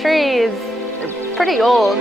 tree is pretty old.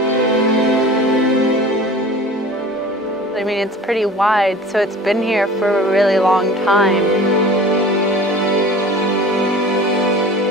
I mean, it's pretty wide, so it's been here for a really long time.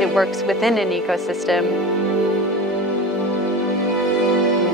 It works within an ecosystem,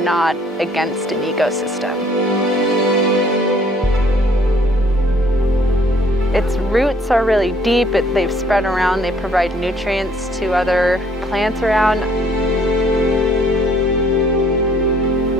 not against an ecosystem. Its roots are really deep, it, they've spread around, they provide nutrients to other plants around.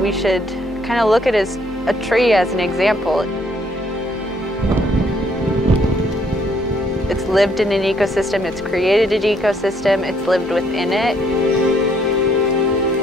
We should kind of look at his a tree as an example. It's lived in an ecosystem, it's created an ecosystem, it's lived within it.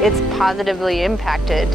It's positively impacted.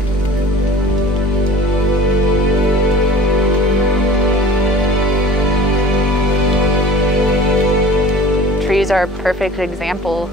Trees are a perfect example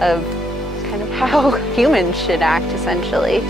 of kind of how humans should act essentially.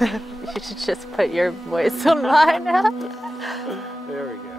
you should just put your voice on mine now. There we go.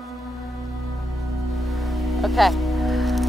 Okay,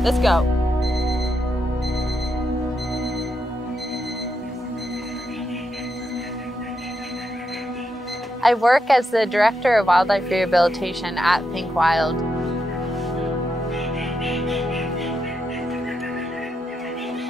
let's go. I work as the Director of Wildlife Rehabilitation at Think Wild.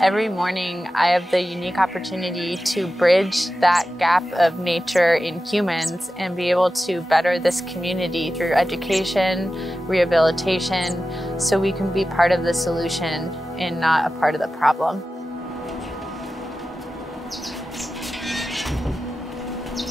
Every morning, I have the unique opportunity to bridge that gap of nature in humans and be able to better this community through education, rehabilitation, so we can be part of the solution and not a part of the problem.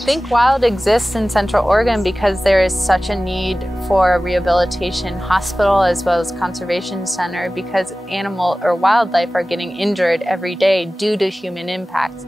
Think Wild exists in Central Oregon because there is such a need for a rehabilitation hospital as well as conservation center because animal or wildlife are getting injured every day due to human impacts.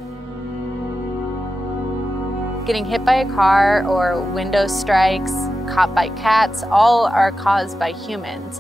Getting hit by a car or window strikes, caught by cats, all are caused by humans.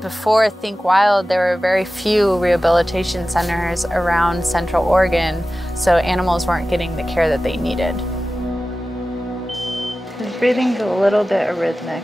Before Think Wild, there were very few rehabilitation centers around Central Oregon, so animals weren't getting the care that they needed. His breathing's a little bit arrhythmic.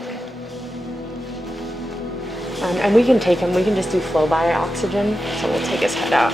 Um, and we can take him, we can just do flow by oxygen, so we'll take his head out.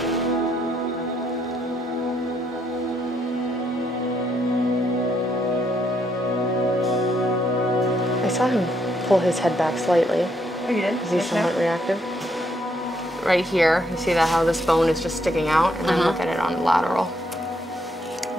I saw him pull his head back slightly. Oh, you did? Is he somewhat reactive? Right here, you see that how this bone is just sticking out, and then Uh-huh. look at it on the lateral.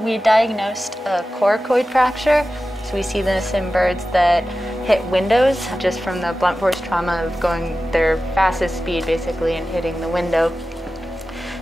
We diagnosed a coracoid fracture. So we see this in birds that hit windows just from the blunt force trauma of going their fastest speed basically and hitting the window.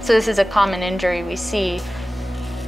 So this is a common injury we see.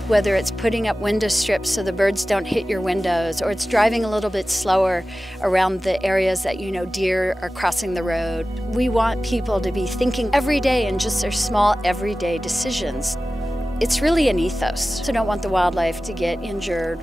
Whether it's putting up window strips so the birds don't hit your windows, or it's driving a little bit slower around the areas that you know deer are crossing the road. We want people to be thinking every day in just their small everyday decisions. It's really an ethos. So don't want the wildlife to get injured.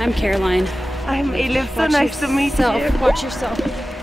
I'm Caroline. I'm Elif. So nice to meet you. Watch yourself.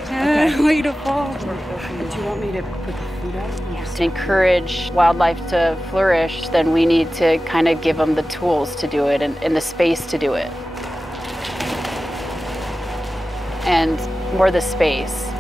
Uh, way to fall. Do you want me to put the food out? to encourage wildlife to flourish, then we need to kind of give them the tools to do it and, and the space to do it. And more the space.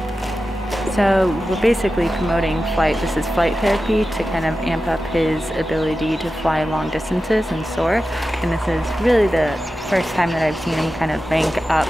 So we're basically promoting flight. This is flight therapy to kind of amp up his ability to fly long distances and soar. And this is really the first time that I've seen him kind of bank up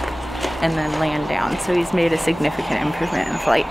and then land down. So he's made a significant improvement in flight.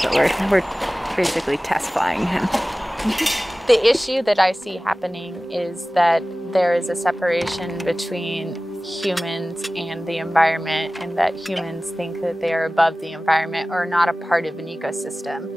So we're, we're basically test flying him. The issue that I see happening is that there is a separation between humans and the environment, and that humans think that they are above the environment or not a part of an ecosystem.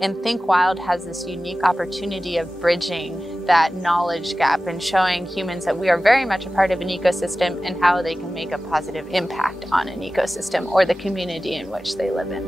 And Think Wild has this unique opportunity of bridging that knowledge gap and showing humans that we are very much a part of an ecosystem and how they can make a positive impact on an ecosystem or the community in which they live in.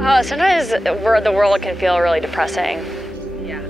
Oh, sometimes the world can feel really depressing. Yeah.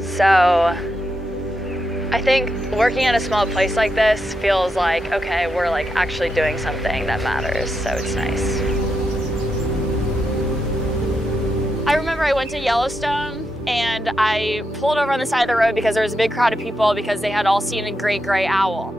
So I think working at a small place like this feels like, okay, we're like actually doing something that matters, so it's nice. I remember I went to Yellowstone and I pulled over on the side of the road because there was a big crowd of people because they had all seen a great gray owl.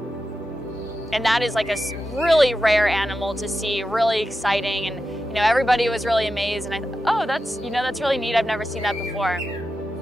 And that is like a really rare animal to see, really exciting. And you know, everybody was really amazed. And I thought, oh, that's, you know, that's really neat. I've never seen that before.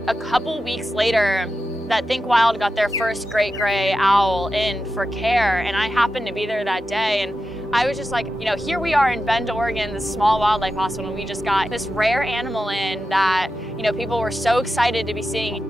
A couple weeks later, that Think Wild got their first great gray owl in for care. And I happened to be there that day. And I was just like, you know, here we are in Bend, Oregon, this small wildlife hospital, and we just got this rare animal in that, you know, people were so excited to be seeing.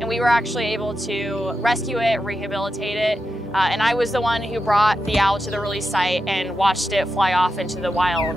And we were actually able to rescue it, rehabilitate it. Uh, and I was the one who brought the owl to the release site and watched it fly off into the wild.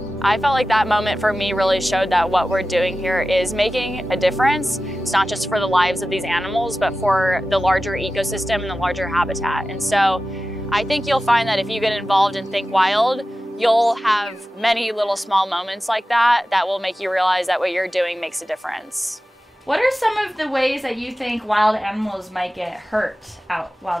I felt like that moment for me really showed that what we're doing here is making a difference. It's not just for the lives of these animals, but for the larger ecosystem and the larger habitat. And so I think you'll find that if you get involved in Think Wild, you'll have many little small moments like that that will make you realize that what you're doing makes a difference. What are some of the ways that you think wild animals might get hurt out while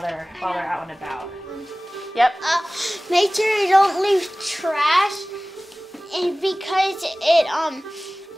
they're while they're out and about? Yep. Uh, make sure you don't leave trash, and because it um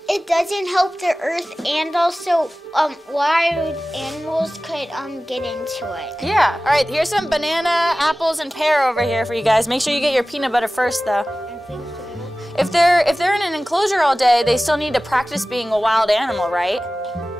it doesn't help the earth, and also um wild animals could um get into it. Yeah. All right. Here's some banana, apples, and pear over here for you guys. Make sure you get your peanut butter first, though. If they're if they're in an enclosure all day, they still need to practice being a wild animal, right?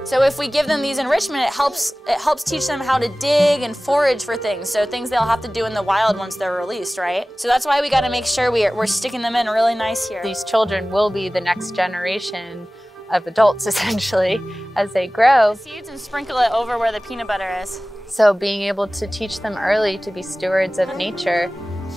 So if we give them these enrichment, it helps it helps teach them how to dig and forage for things. So things they'll have to do in the wild once they're released, right? So that's why we got to make sure we are, we're sticking them in really nice here. These children will be the next generation of adults essentially as they grow. Seeds and sprinkle it over where the peanut butter is. So being able to teach them early to be stewards of nature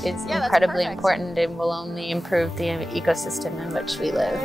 is Yeah, incredibly important and will only improve the ecosystem in which we live.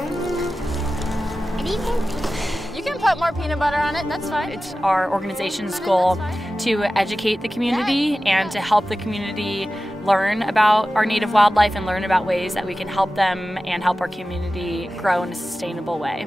You can put more peanut butter on it. That's fine. It's our organization's goal to educate the community and to help the community learn about our native wildlife and learn about ways that we can help them and help our community grow in a sustainable way.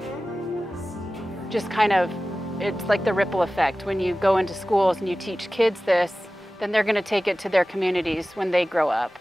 just kind of it's like the ripple effect when you go into schools and you teach kids this then they're going to take it to their communities when they grow up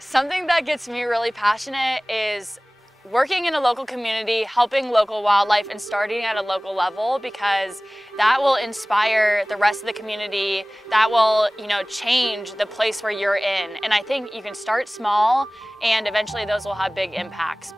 Something that gets me really passionate is working in a local community, helping local wildlife and starting at a local level because that will inspire the rest of the community. That will, you know, change the place where you're in. And I think you can start small and eventually those will have big impacts.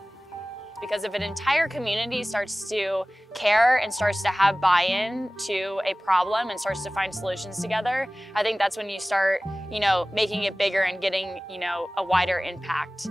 Because if an entire community starts to care and starts to have buy-in to a problem and starts to find solutions together, I think that's when you start, you know, making it bigger and getting, you know, a wider impact.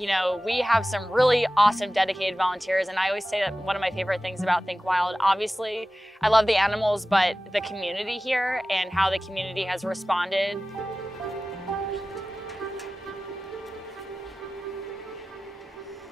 You know, we have some really awesome dedicated volunteers and I always say that one of my favorite things about Think Wild, obviously, I love the animals, but the community here and how the community has responded.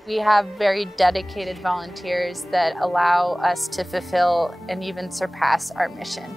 We have very dedicated volunteers that allow us to fulfill and even surpass our mission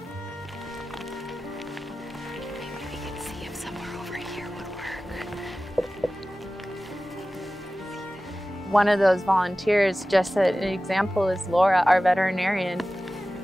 one of those volunteers, just an example, is Laura, our veterinarian.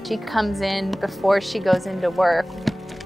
She comes in before she goes into work.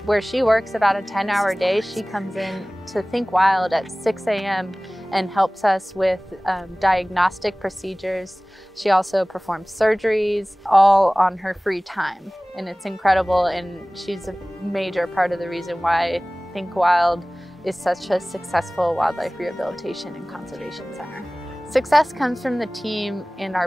Where she works about a 10 hour day, she comes in to Think Wild at 6 a.m. and helps us with um, diagnostic procedures. She also performs surgeries, all on her free time. And it's incredible, and she's a major part of the reason why Think Wild is such a successful wildlife rehabilitation and conservation center. Success comes from the team and our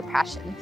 passion.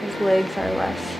His legs are less.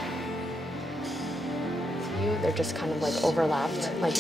You, they're just kind of like overlapped. Like,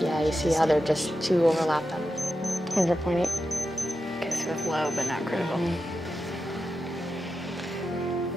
yeah, you see how they're just too overlapped on over pointy. Okay, so it's low but not critical.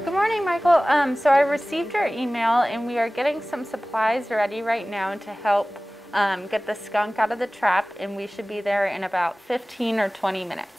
Good morning, Michael. Um, so I received your email and we are getting some supplies ready right now to help um, get the skunk out of the trap and we should be there in about 15 or 20 minutes.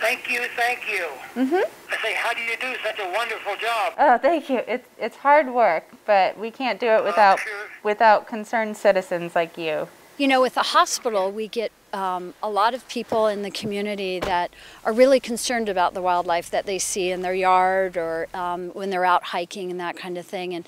Thank you, thank you. Mm-hmm. I say, how do you do such a wonderful job? Oh, thank you. It's, it's hard work, but we can't do it without, sure. without concerned citizens like you. You know, with the hospital, we get um, a lot of people in the community that are really concerned about the wildlife that they see in their yard or um, when they're out hiking and that kind of thing. And,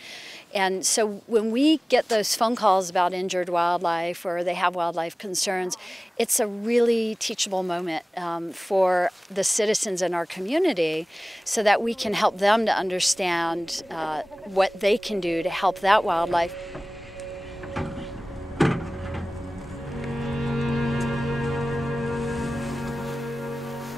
and so when we get those phone calls about injured wildlife or they have wildlife concerns, it's a really teachable moment um, for the citizens in our community so that we can help them to understand uh, what they can do to help that wildlife.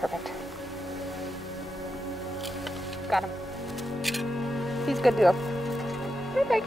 Perfect. Got him. He's good to go. Perfect.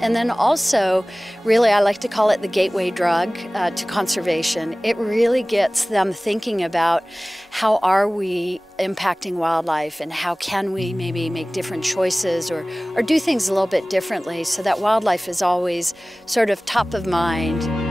And then also, really, I like to call it the gateway drug uh, to conservation. It really gets them thinking about how are we impacting wildlife and how can we maybe make different choices or, or do things a little bit differently so that wildlife is always sort of top of mind.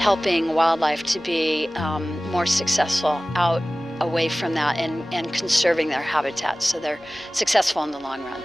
Helping wildlife to be um, more successful out away from that and, and conserving their habitats so they're successful in the long run.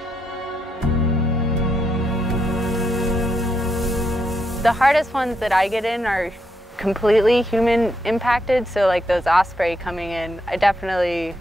The hardest ones that I get in are completely human impacted. So like those osprey coming in, I definitely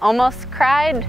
almost cried.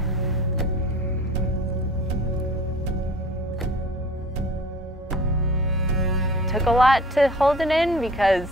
Took a lot to hold it in because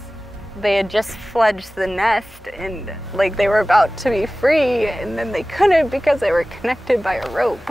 they had just fledged the nest and like they were about to be free and then they couldn't because they were connected by a rope.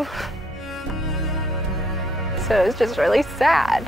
So it was just really sad.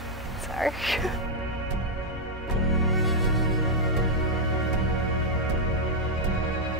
Sorry.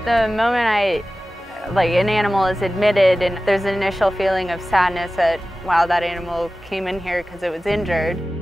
the moment I, like an animal is admitted and there's an initial feeling of sadness that, wow, that animal came in here because it was injured.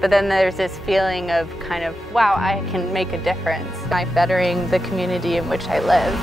But then there's this feeling of kind of, wow, I can make a difference by bettering the community in which I live.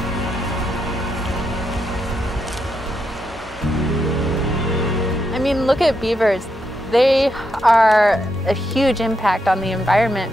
I mean, look at beavers. They are a huge impact on the environment.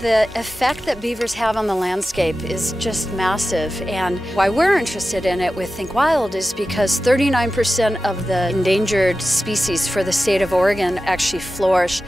The effect that beavers have on the landscape is just massive. And why we're interested in it with Think Wild is because 39% of the endangered species for the state of Oregon actually flourish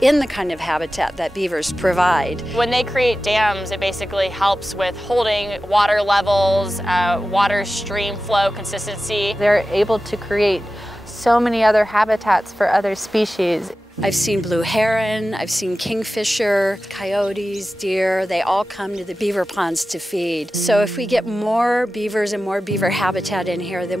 in the kind of habitat that beavers provide. When they create dams, it basically helps with holding water levels, uh, water stream flow consistency. They're able to create so many other habitats for other species. I've seen blue heron, I've seen kingfisher, coyotes, deer, they all come to the beaver ponds to feed. So if we get more beavers and more beaver habitat in here, then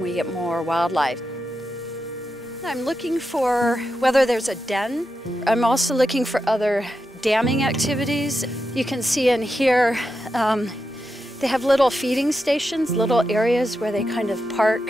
we get more wildlife. I'm looking for whether there's a den. I'm also looking for other damming activities. You can see in here, um, they have little feeding stations, little areas where they kind of park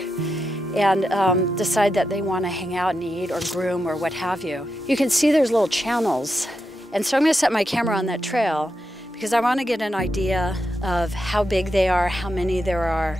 and um, decide that they want to hang out and eat or groom or what have you. You can see there's little channels. And so I'm going to set my camera on that trail because I want to get an idea of how big they are, how many there are,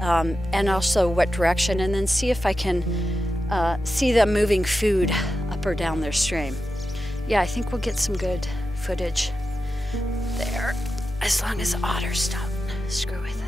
um, and also what direction, and then see if I can uh, see them moving food up or down their stream. Yeah, I think we'll get some good footage there, as long as otters don't screw with it.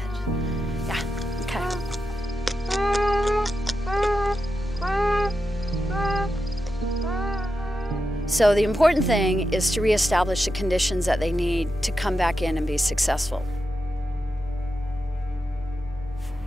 So the important thing is to reestablish the conditions that they need to come back in and be successful.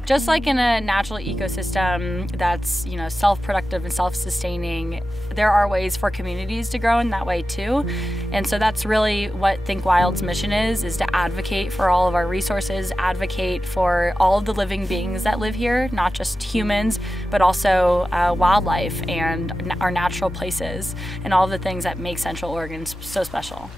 Just like in a natural ecosystem that's you know self-productive and self-sustaining there are ways for communities to grow in that way too. And so that's really what think wild's mission is is to advocate for all of our resources advocate for all of the living beings that live here not just humans but also uh, wildlife and our natural places and all the things that make central oregon so special.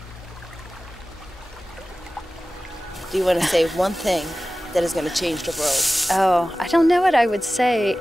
Do you want to say one thing that is going to change the world? Oh, I don't know what I would say.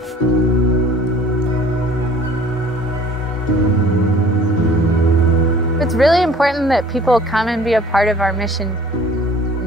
It's really important that people come and be a part of our mission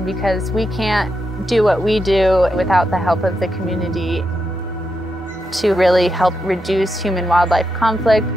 because we can't do what we do without the help of the community to really help reduce human wildlife conflict,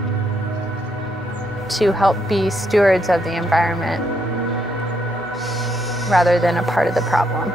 to help be stewards of the environment rather than a part of the problem.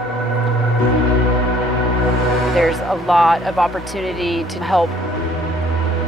There's a lot of opportunity to help.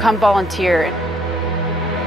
Come volunteer,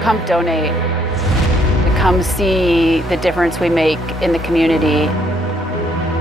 come donate, come see the difference we make in the community.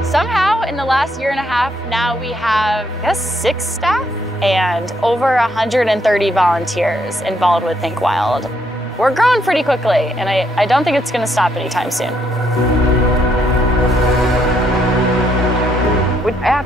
Somehow, in the last year and a half, now we have, I guess, six staff and over 130 volunteers involved with Think Wild. We're growing pretty quickly, and I, I don't think it's going to stop anytime soon.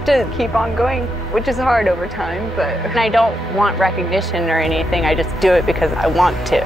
To keep on going, which is hard over time, but I don't want recognition or anything. I just do it because I want to.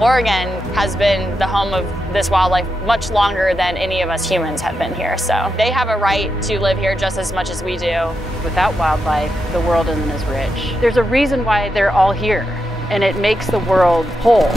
Oregon has been the home of this wildlife much longer than any of us humans have been here. So they have a right to live here just as much as we do. Without wildlife, the world isn't as rich. There's a reason why they're all here, and it makes the world whole.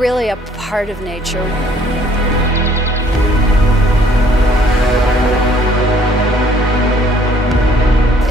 Really a part of nature.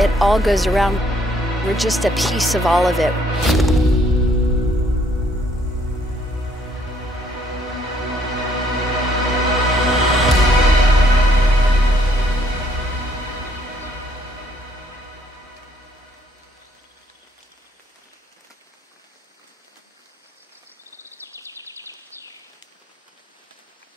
It all goes around. We're just a piece of all of it.